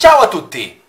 Ciao a tutti!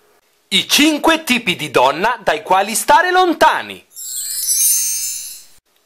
I cinque tipi di donna dai quali stare lontani.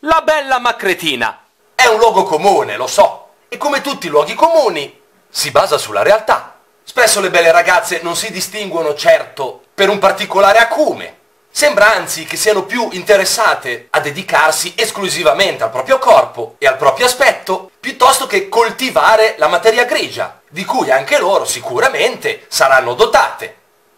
La bella macretina. È un luogo comune, lo so, e come tutti i luoghi comuni si basa sulla realtà. Spesso le belle ragazze non si distinguono certo per un particolare acume. Sembra anzi che siano più interessate a dedicarsi esclusivamente al proprio corpo e al proprio aspetto, piuttosto che coltivare la materia grigia, di cui anche loro sicuramente saranno dotate.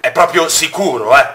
È proprio sicuro, eh?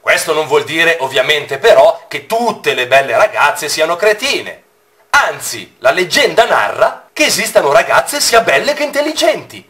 Questo non vuol dire ovviamente però che tutte le belle ragazze siano cretine. Anzi, la leggenda narra che esistano ragazze sia belle che intelligenti.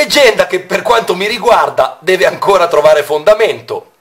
Leggenda che per quanto mi riguarda deve ancora trovare fondamento.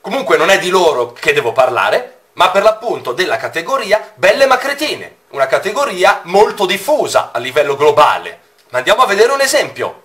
Comunque non è di loro che devo parlare, ma per l'appunto della categoria belle ma cretine, una categoria molto diffusa a livello globale. Ma andiamo a vedere un esempio.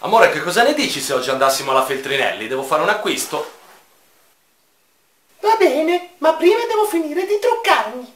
Amore, che cosa ne dici se oggi andassimo alla Feltrinelli? Devo fare un acquisto? Va bene, ma prima devo finire di truccarmi.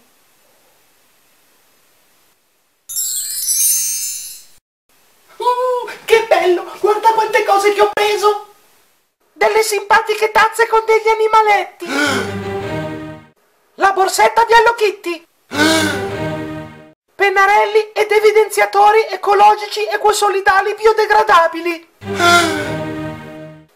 Che ho preso! delle simpatiche tazze con degli animaletti. La borsetta di Hello Kitty. Pennarelli ed evidenziatori ecologici ecosolidali biodegradabili.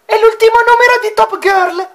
E l'ultimo numero di Top Girl.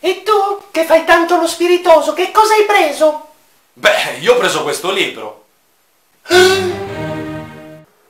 E tu, che fai tanto lo spiritoso, che cosa hai preso? Beh, io ho preso questo libro.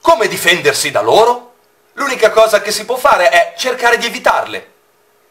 Come difendersi da loro? L'unica cosa che si può fare è cercare di evitarle.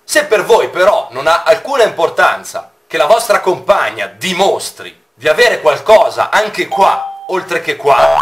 Se per voi però non ha alcuna importanza che la vostra compagna dimostri di avere qualcosa anche qua, oltre che qua,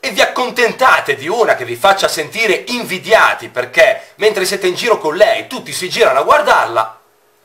e vi accontentate di una che vi faccia sentire invidiati perché mentre siete in giro con lei tutti si girano a guardarla,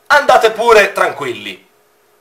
andate pure tranquilli.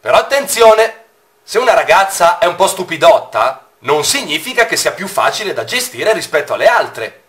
Però attenzione, se una ragazza è un po' stupidotta, non significa che sia più facile da gestire rispetto alle altre.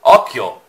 Occhio!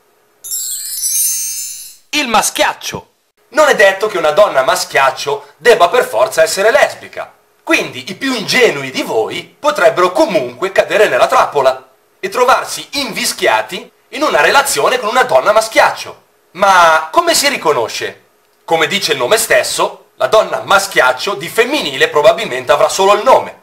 Il maschiaccio. Non è detto che una donna maschiaccio debba per forza essere lesbica. Quindi i più ingenui di voi potrebbero comunque cadere nella trappola e trovarsi invischiati in una relazione con una donna maschiaccio. Ma come si riconosce? Come dice il nome stesso, la donna maschiaccio di femminile probabilmente avrà solo il nome.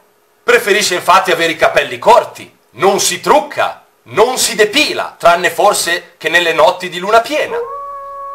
Preferisce infatti avere i capelli corti, non si trucca, non si depila, tranne forse che nelle notti di luna piena.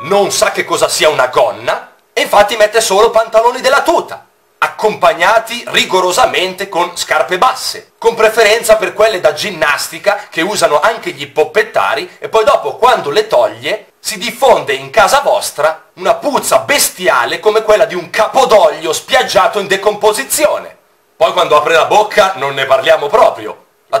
Non sa che cosa sia una gonna e infatti mette solo pantaloni della tuta, accompagnati rigorosamente con scarpe basse, con preferenza per quelle da ginnastica che usano anche gli poppettari e poi dopo quando le toglie si diffonde in casa vostra una puzza bestiale come quella di un capodoglio spiaggiato in decomposizione. Poi quando apre la bocca non ne parliamo proprio. La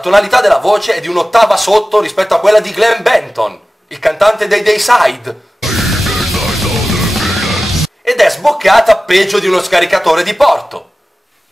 tonalità della voce è di un'ottava sotto rispetto a quella di Glenn Benton, il cantante dei Dayside. Ed è sboccata peggio di uno scaricatore di porto.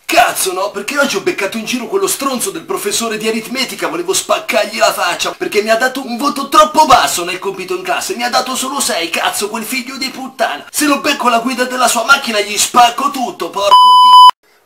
Cazzo no, perché oggi ho beccato in giro quello stronzo del professore di aritmetica, volevo spaccargli la faccia, perché mi ha dato un voto troppo basso nel compito in classe, mi ha dato solo 6, cazzo, quel figlio di puttana. Se lo becco la guida della sua macchina gli spacco tutto, porco.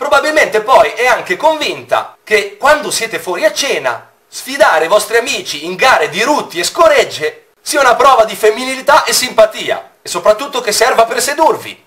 Probabilmente poi è anche convinta che quando siete fuori a cena, sfidare i vostri amici in gare di rutti e scoregge sia una prova di femminilità e simpatia, e soprattutto che serva per sedurvi.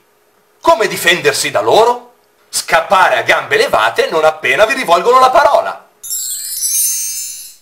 Come difendersi da loro? Scappare a gambe levate non appena vi rivolgono la parola.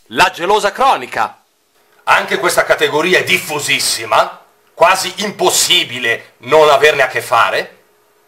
La gelosa cronica. Anche questa categoria è diffusissima, quasi impossibile non averne a che fare,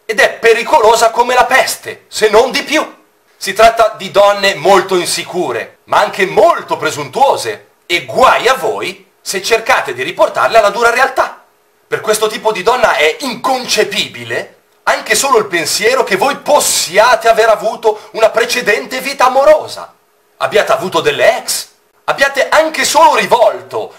ed è pericolosa come la peste, se non di più. Si tratta di donne molto insicure, ma anche molto presuntuose, e guai a voi se cercate di riportarle alla dura realtà. Per questo tipo di donna è inconcepibile anche solo il pensiero che voi possiate aver avuto una precedente vita amorosa. Abbiate avuto delle ex, abbiate anche solo rivolto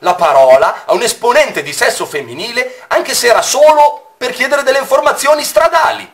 la parola a un esponente di sesso femminile, anche se era solo per chiedere delle informazioni stradali.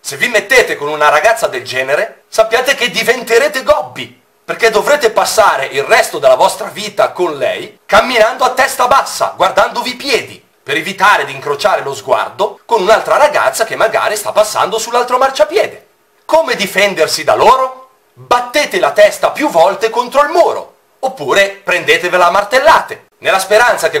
Se vi mettete con una ragazza del genere, sappiate che diventerete gobbi, perché dovrete passare il resto della vostra vita con lei camminando a testa bassa, guardandovi i piedi, per evitare di incrociare lo sguardo con un'altra ragazza che magari sta passando sull'altro marciapiede. Come difendersi da loro? Battete la testa più volte contro il muro, oppure prendetevela a martellate, nella speranza che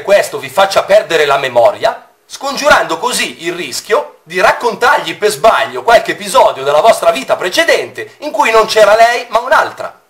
questo vi faccia perdere la memoria, scongiurando così il rischio di raccontargli per sbaglio qualche episodio della vostra vita precedente in cui non c'era lei ma un'altra.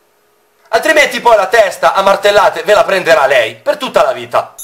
Altrimenti poi la testa a martellate ve la prenderà lei per tutta la vita.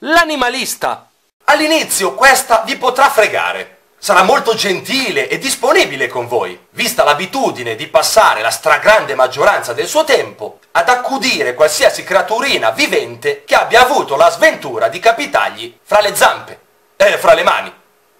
L'animalista. All'inizio questa vi potrà fregare. Sarà molto gentile e disponibile con voi, vista l'abitudine di passare la stragrande maggioranza del suo tempo ad accudire qualsiasi creaturina vivente che abbia avuto la sventura di capitargli fra le zampe, eh, fra le mani.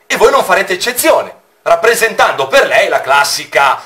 E voi non farete eccezione, rappresentando per lei la classica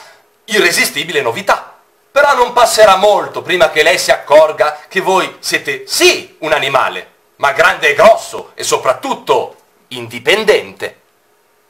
irresistibile novità. Però non passerà molto prima che lei si accorga che voi siete sì un animale, ma grande e grosso e soprattutto indipendente.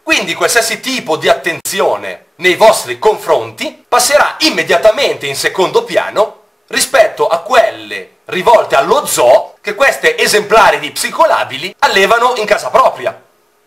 Quindi qualsiasi tipo di attenzione nei vostri confronti passerà immediatamente in secondo piano rispetto a quelle rivolte allo zoo che queste esemplari di psicolabili allevano in casa propria.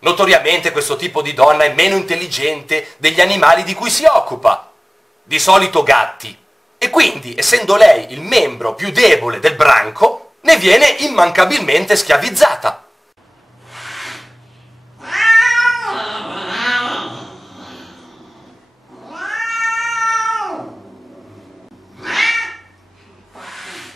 Notoriamente questo tipo di donna è meno intelligente degli animali di cui si occupa, di solito gatti, e quindi, essendo lei il membro più debole del branco, ne viene immancabilmente schiavizzata.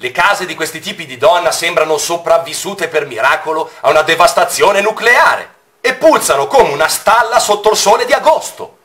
Le case di questi tipi di donna sembrano sopravvissute per miracolo a una devastazione nucleare e puzzano come una stalla sotto il sole di agosto.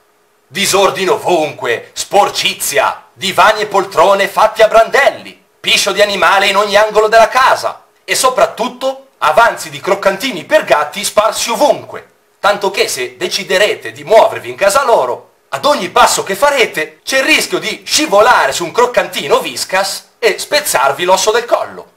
Disordine ovunque, sporcizia, divani e poltrone fatti a brandelli, piscio di animale in ogni angolo della casa e soprattutto avanzi di croccantini per gatti sparsi ovunque. Tanto che se deciderete di muovervi in casa loro, ad ogni passo che farete c'è il rischio di scivolare su un croccantino viscas e spezzarvi l'osso del collo.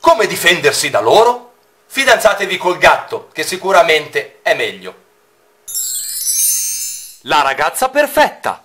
Come difendersi da loro? Fidanzatevi col gatto, che sicuramente è meglio. La ragazza perfetta.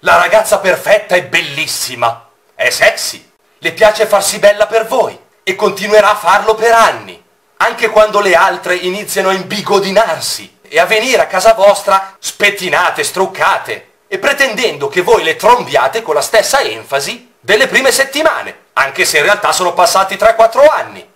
La ragazza perfetta è bellissima, è sexy, le piace farsi bella per voi e continuerà a farlo per anni, anche quando le altre iniziano a imbigodinarsi e a venire a casa vostra spettinate, struccate e pretendendo che voi le trombiate con la stessa enfasi delle prime settimane, anche se in realtà sono passati 3-4 anni.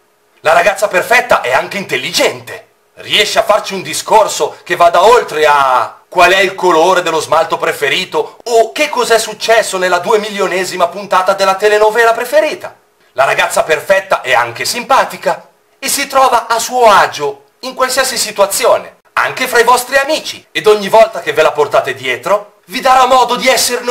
La ragazza perfetta è anche intelligente, riesce a farci un discorso che vada oltre a qual è il colore dello smalto preferito o che cos'è successo nella due milionesima puntata della telenovela preferita. La ragazza perfetta è anche simpatica e si trova a suo agio in qualsiasi situazione, anche fra i vostri amici, ed ogni volta che ve la portate dietro vi darà modo di esserne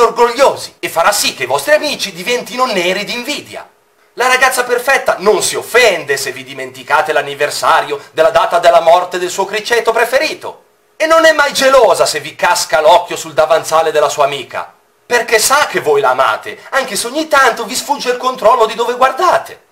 orgogliosi e farà sì che i vostri amici diventino neri di invidia. La ragazza perfetta non si offende se vi dimenticate l'anniversario della data della morte del suo criceto preferito e non è mai gelosa se vi casca l'occhio sul davanzale della sua amica, perché sa che voi la amate, anche se ogni tanto vi sfugge il controllo di dove guardate.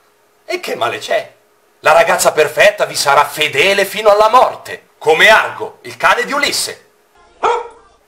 E che male c'è? La ragazza perfetta vi sarà fedele fino alla morte, come Argo, il cane di Ulisse.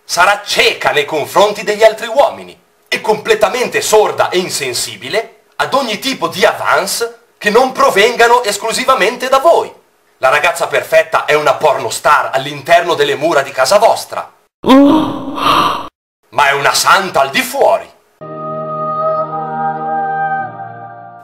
Sarà cieca nei confronti degli altri uomini e completamente sorda e insensibile ad ogni tipo di avance che non provengano esclusivamente da voi. La ragazza perfetta è una pornostar all'interno delle mura di casa vostra. Ma è una santa al di fuori.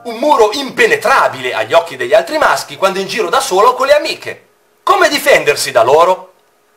Un muro impenetrabile agli occhi degli altri maschi quando in giro da solo con le amiche. Come difendersi da loro?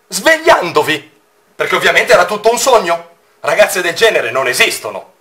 Svegliandovi. Perché ovviamente era tutto un sogno. Ragazze del genere non esistono.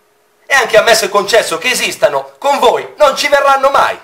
E anche ammesso e concesso che esistano, con voi non ci verranno mai.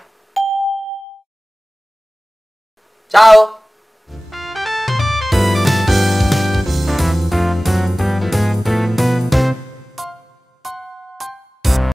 Ciao!